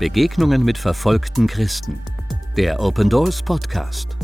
Begegnungen mit verfolgten Christen. Der Open Doors Podcast.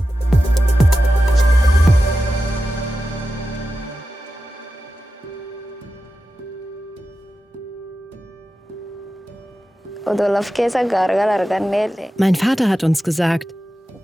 Mein Vater hat uns gesagt,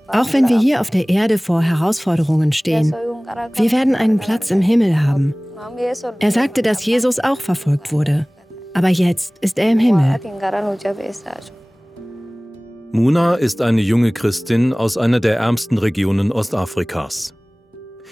auch wenn wir hier auf der Erde vor Herausforderungen stehen, wir werden einen Platz im Himmel haben. Er sagte, dass Jesus auch verfolgt wurde, aber jetzt ist er im Himmel. Muna ist eine junge Christin aus einer der ärmsten Regionen Ostafrikas.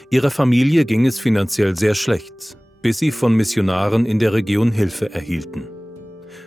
Ihrer Familie ging es finanziell sehr schlecht, bis sie von Missionaren in der Region Hilfe erhielten.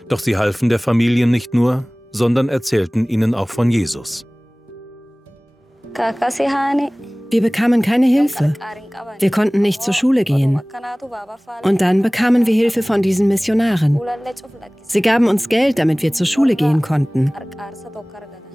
Doch sie halfen der Familie nicht nur, sondern erzählten ihnen auch von Jesus. Wir bekamen keine Hilfe. Wir konnten nicht zur Schule gehen. Und dann bekamen wir Hilfe von diesen Missionaren. Sie gaben uns Geld, damit wir zur Schule gehen konnten.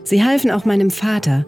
Sie halfen auch meinem Vater.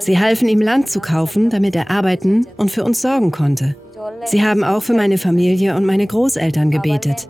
Sie halfen ihm Land zu kaufen, damit er arbeiten und für uns sorgen konnte. Sie haben auch für meine Familie und meine Großeltern gebetet.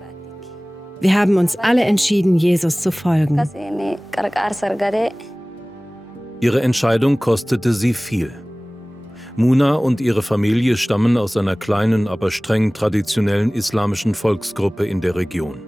Wir haben uns alle entschieden, Jesus zu folgen. Ihre Entscheidung kostete sie viel. Muna und ihre Familie stammen aus einer kleinen, aber streng traditionellen islamischen Volksgruppe in der Region.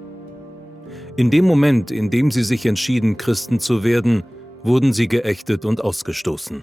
In dem Moment, in dem sie sich entschieden, Christen zu werden, wurden sie geächtet und ausgestoßen.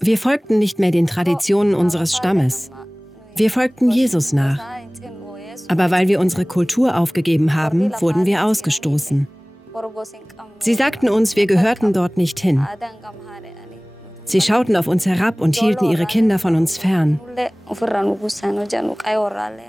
Wir folgten nicht mehr den Traditionen unseres Stammes. Wir folgten Jesus nach. Aber weil wir unsere Kultur aufgegeben haben, wurden wir ausgestoßen. Sie sagten uns, wir gehörten dort nicht hin. Sie schauten auf uns herab und hielten ihre Kinder von uns fern.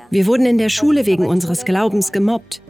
Wir wurden in der Schule wegen unseres Glaubens gemobbt.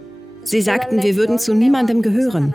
Sie sagten, wir würden zu niemandem gehören.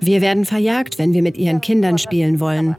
Wir werden verjagt, wenn wir mit ihren Kindern spielen wollen.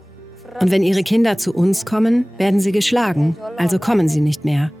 Und wenn ihre Kinder zu uns kommen, werden sie geschlagen, also kommen sie nicht mehr.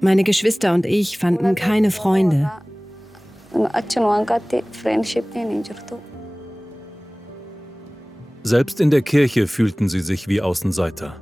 Meine Geschwister und ich fanden keine Freunde. Selbst in der Kirche fühlten sie sich wie Außenseiter.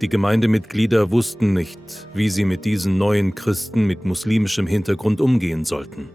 Die Gemeindemitglieder wussten nicht, wie sie mit diesen neuen Christen mit muslimischem Hintergrund umgehen sollten.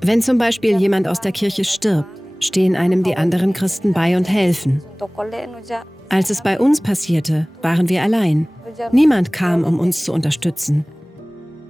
Wenn zum Beispiel jemand aus der Kirche stirbt, stehen einem die anderen Christen bei und helfen. Als es bei uns passierte, waren wir allein. Niemand kam, um uns zu unterstützen.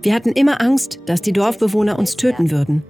Wir hatten immer Angst, dass die Dorfbewohner uns töten würden.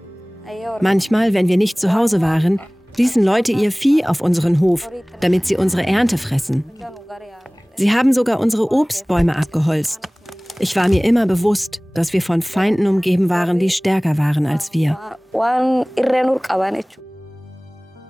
Manchmal, wenn wir nicht zu Hause waren, ließen Leute ihr Vieh auf unseren Hof, damit sie unsere Ernte fressen. Sie haben sogar unsere Obstbäume abgeholzt. Ich war mir immer bewusst, dass wir von Feinden umgeben waren, die stärker waren als wir.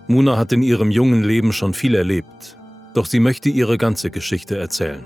Muna hat in ihrem jungen Leben schon viel erlebt, doch sie möchte ihre ganze Geschichte erzählen.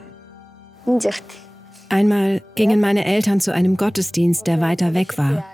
Einmal gingen meine Eltern zu einem Gottesdienst, der weiter weg war.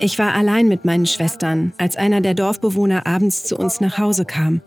Ich war allein mit meinen Schwestern, als einer der Dorfbewohner abends zu uns nach Hause kam.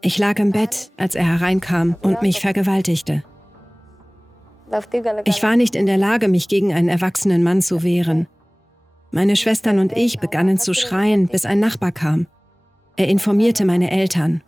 Ich lag im Bett, als er hereinkam und mich vergewaltigte. Ich war nicht in der Lage, mich gegen einen erwachsenen Mann zu wehren. Meine Schwestern und ich begannen zu schreien, bis ein Nachbar kam. Er informierte meine Eltern.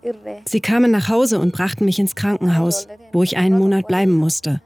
Sie kamen nach Hause und brachten mich ins Krankenhaus, wo ich einen Monat bleiben musste.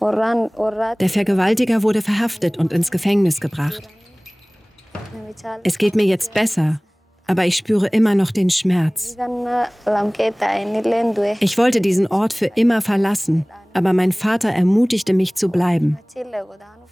Der Vergewaltiger wurde verhaftet und ins Gefängnis gebracht. Es geht mir jetzt besser, aber ich spüre immer noch den Schmerz. Ich wollte diesen Ort für immer verlassen, aber mein Vater ermutigte mich zu bleiben.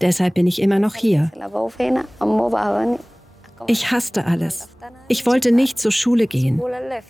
Deshalb bin ich immer noch hier. Ich hasste alles. Ich wollte nicht zur Schule gehen.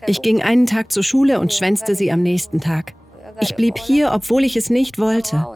Ich ging einen Tag zur Schule und schwänzte sie am nächsten Tag. Ich blieb hier, obwohl ich es nicht wollte.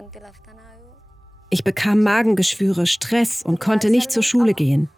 Ich bekam Magengeschwüre, Stress und konnte nicht zur Schule gehen.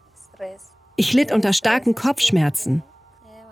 Ich litt unter starken Kopfschmerzen.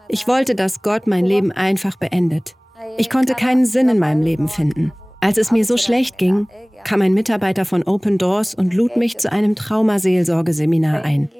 Ich wollte, dass Gott mein Leben einfach beendet. Ich konnte keinen Sinn in meinem Leben finden. Als es mir so schlecht ging, kam ein Mitarbeiter von Open Doors und lud mich zu einem Traumaseelsorgeseminar ein.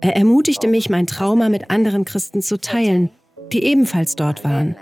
Er ermutigte mich, mein Trauma mit anderen Christen zu teilen, die ebenfalls dort waren.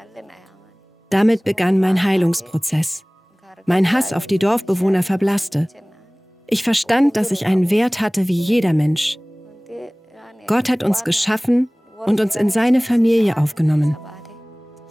Damit begann mein Heilungsprozess. Mein Hass auf die Dorfbewohner verblasste. Ich verstand, dass ich einen Wert hatte wie jeder Mensch. Gott hat uns geschaffen und uns in seine Familie aufgenommen.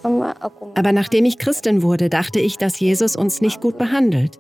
Aber nachdem ich Christin wurde, dachte ich, dass Jesus uns nicht gut behandelt.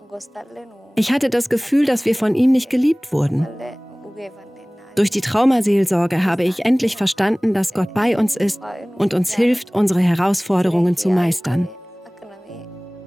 Ich hatte das Gefühl, dass wir von ihm nicht geliebt wurden. Durch die Traumaseelsorge habe ich endlich verstanden, dass Gott bei uns ist und uns hilft, unsere Herausforderungen zu meistern.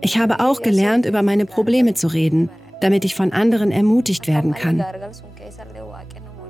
Ich habe auch gelernt, über meine Probleme zu reden, damit ich von anderen ermutigt werden kann.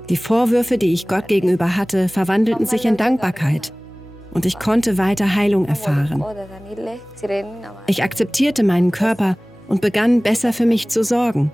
Die Vorwürfe, die ich Gott gegenüber hatte, verwandelten sich in Dankbarkeit und ich konnte weiter Heilung erfahren. Ich akzeptierte meinen Körper und begann besser für mich zu sorgen.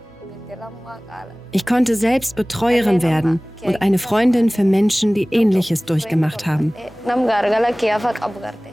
Ich konnte selbst Betreuerin werden und eine Freundin für Menschen, die Ähnliches durchgemacht haben.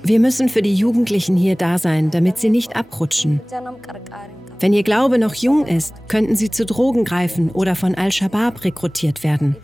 Wir müssen für die Jugendlichen hier da sein, damit sie nicht abrutschen. Wenn ihr Glaube noch jung ist, könnten sie zu Drogen greifen oder von Al-Shabaab rekrutiert werden.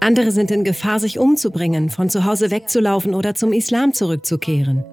Andere sind in Gefahr, sich umzubringen, von zu Hause wegzulaufen oder zum Islam zurückzukehren.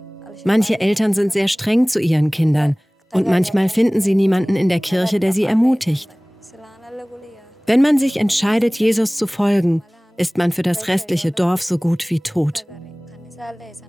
Manche Eltern sind sehr streng zu ihren Kindern und manchmal finden sie niemanden in der Kirche, der sie ermutigt. Wenn man sich entscheidet, Jesus zu folgen, ist man für das restliche Dorf so gut wie tot.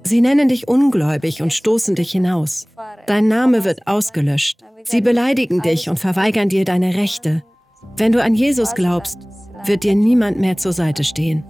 Sie nennen dich ungläubig und stoßen dich hinaus. Dein Name wird ausgelöscht. Sie beleidigen dich und verweigern dir deine Rechte. Wenn du an Jesus glaubst, wird dir niemand mehr zur Seite stehen.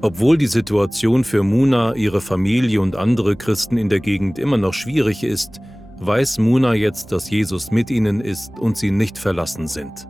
Obwohl die Situation für Muna, ihre Familie und andere Christen in der Gegend immer noch schwierig ist, weiß Muna jetzt, dass Jesus mit ihnen ist und sie nicht verlassen sind.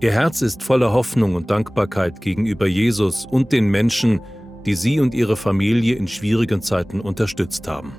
Ihr Herz ist voller Hoffnung und Dankbarkeit gegenüber Jesus und den Menschen, die sie und ihre Familie in schwierigen Zeiten unterstützt haben.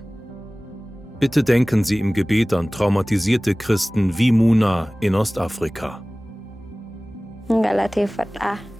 Bitte denken Sie im Gebet an traumatisierte Christen wie Muna in Ostafrika.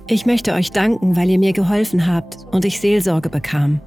Ich möchte euch danken, weil ihr mir geholfen habt und ich Seelsorge bekam.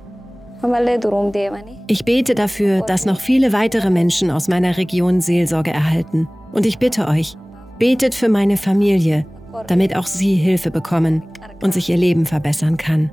Ich bete dafür, dass noch viele weitere Menschen aus meiner Region Seelsorge erhalten. Und ich bitte euch, betet für meine Familie, damit auch sie Hilfe bekommen und sich ihr Leben verbessern kann.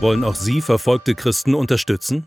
Wollen auch Sie verfolgte Christen unterstützen?